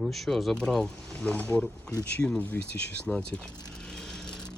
Ну що, забрав набор ключів ну 216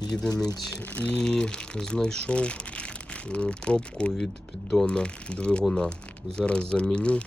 єдиниць і знайшов е, пробку від піддона двигуна. Зараз заміню.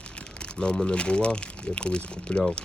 Вона в мене була, я колись купляв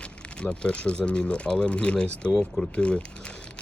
на першу заміну, але мені на СТО вкрутили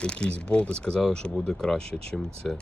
якийсь болт і сказали, що буде краще, ніж це.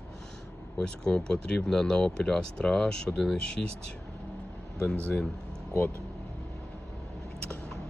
Ось кому потрібна на Opel Astra H 1.6 бензин код.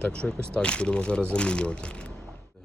Так що якось так будемо зараз замінювати.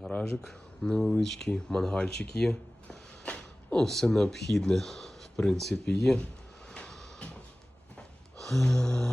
Гаражик невеличкий, мангальчик є. Ну, все необхідне, в принципі, є. Е,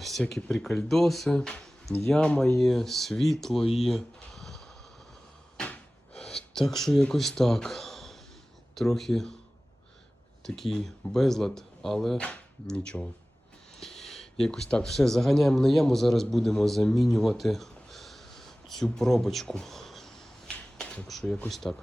Всякі прикольдоси, яма є, світло є. Так що якось так. Трохи такий безлад, але нічого. Якось так, все, заганяємо на яму, зараз будемо замінювати цю пробочку. Так що якось так.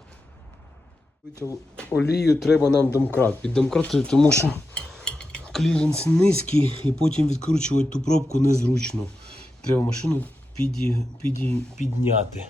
Олію треба нам домкрат. Під домкрат, тому що кліренс низький і потім відкручувати ту пробку незручно. Треба машину піді, піді, підняти.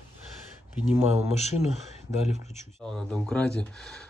Піднімаємо машину, далі включусь. На домкраті.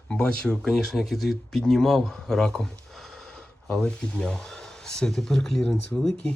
Бачив, звісно, як я тут піднімав раком, але підняв. Все, тепер кліренс великий,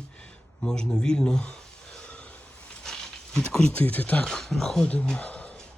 можна вільно відкрутити. Так, проходимо.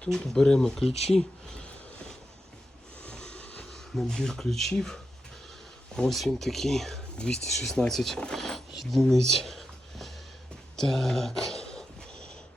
Тут беремо ключі. Набір ключів. Ось він такий 216 єдиниць. Так.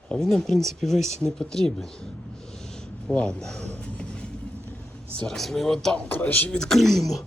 А він нам, в принципі, весь не потрібен. Ладно. Зараз ми його там краще відкриємо.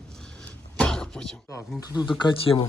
Потім. Так, ну тут така тема.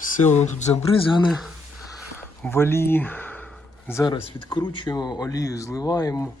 Все воно тут забризгане в олії. Зараз відкручуємо, олію зливаємо.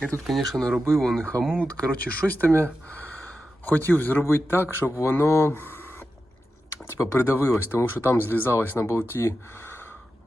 Я тут, звісно, не робив, вони хамут. Коротше, щось там я хотів зробити так, щоб воно типа, придавилось, тому що там злізалось на болті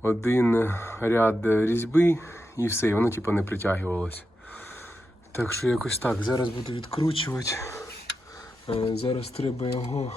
один ряд різьби і все, і воно типа, не притягувалось. Так що якось так. Зараз буду відкручувати. Е, Зараз треба його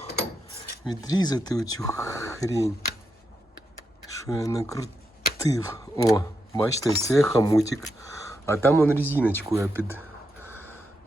відрізати оцю хрень. Що я накрутив. О, бачите, це хамутик. А там он резиночку я під,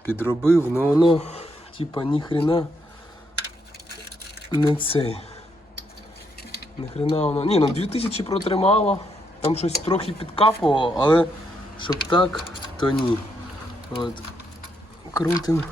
підробив, але воно типа ніхрена не цей. Ніхрена воно. Ні, ну 2000 протримало. Там щось трохи підкапувало, але щоб так, то ні. От. Крутим.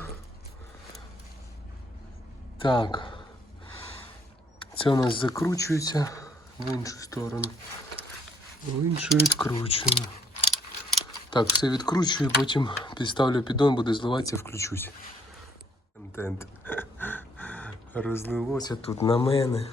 Так. Це у нас закручується в іншу сторону. В іншу відкручуємо. Так, все відкручую, потім підставлю піддон, буде зливатися, включусь. Контент. Розлилося тут на мене.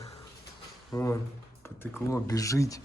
Вон, потекло, біжить.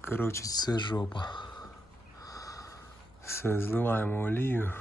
Коротше, це жопа. Все, зливаємо олію.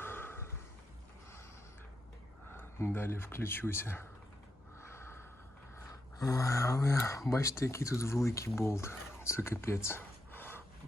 Далі включуся. Але бачите, який тут великий болт. Це капець.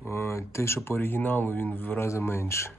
Ой, Те, що по оригіналу, він в рази менше.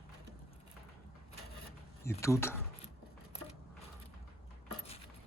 І тут.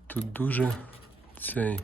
Тут дуже цей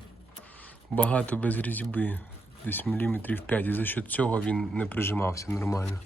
багато без різьби. Десь міліметрів 5. І за счет цього він не прижимався нормально.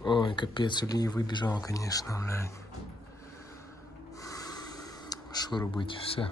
Ой, капець, олії вибіжав, звісно, блядь. Що робити? Все.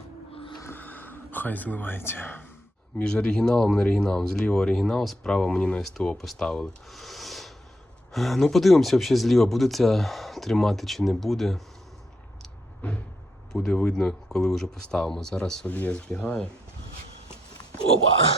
Хай зливається. Між оригіналом і оригіналом. Зліва оригінал, справа мені на СТО поставили. Ну, подивимося, взагалі зліва буде це тримати чи не буде. Буде видно, коли вже поставимо. Зараз олія збігає. Опа!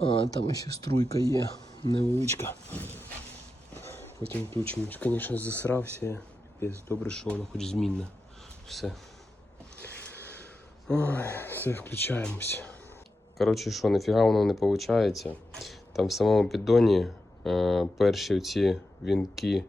А, там ще струйка є, невеличка. Потім включимо. Звісно, засрався. Добре, що воно хоч змінне. Все. Все, включаємось. Коротше, що, нафіга воно не виходить. Там в самому піддоні е, перші ці вінки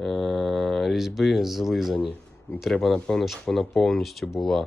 е, різьби злизані. Треба, напевно, щоб вона повністю була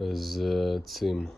з цим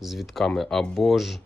з вітками, або ж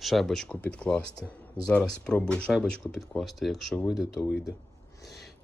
шайбочку підкласти. Зараз спробую шайбочку підкласти. Якщо вийде, то вийде.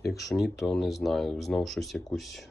Якщо ні, то не знаю. Знову щось якусь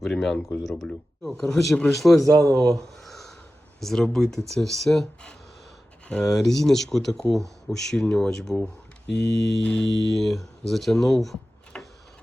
врем'янку зроблю. Коротше, прийшлось заново зробити це все. Е, Резиночку таку ущільнювач був. І затягнув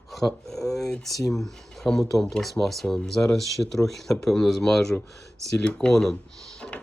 ха, е, цим хамутом пластмасовим. Зараз ще трохи, напевно, змажу силіконом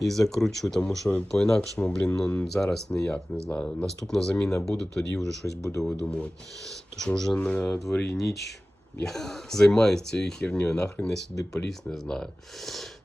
і закручу, тому що по-інакшому, блін, ну зараз ніяк не знаю. Наступна заміна буде, тоді вже щось буду видумувати. Тому що вже на дворі ніч. Я займаюся цією хернею, нахрен я сюди поліз, не знаю.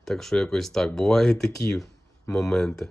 Так що якось так. Бувають і такі моменти.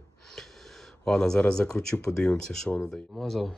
Ладно, зараз закручу, подивимося, що воно дає. Мазав.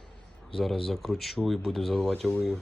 Зараз закручу і буду заливати олію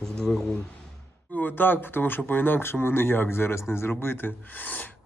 в двигун. Отак, тому що по-інакшому ніяк зараз не зробити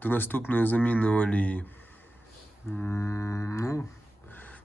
до наступної заміни олії. Ну,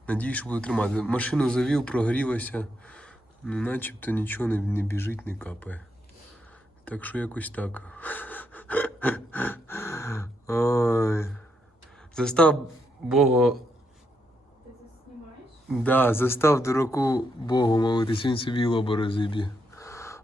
надіюсь, що буду тримати. Машину завів, прогрілася. Ну, начебто нічого не біжить, не капає. Так що якось так. Ой. Застав Бога. Да, застав дураку Богу молитись, він собі лоба розіб'є.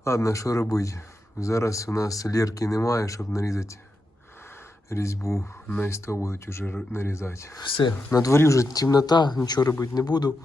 Ладно, що робити? Зараз у нас лірки немає, щоб нарізати різьбу. На 100 будуть вже нарізати. Все, на дворі вже темнота, нічого робити не буду.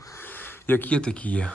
Як є, так і є.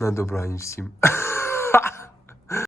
На добраніч всім.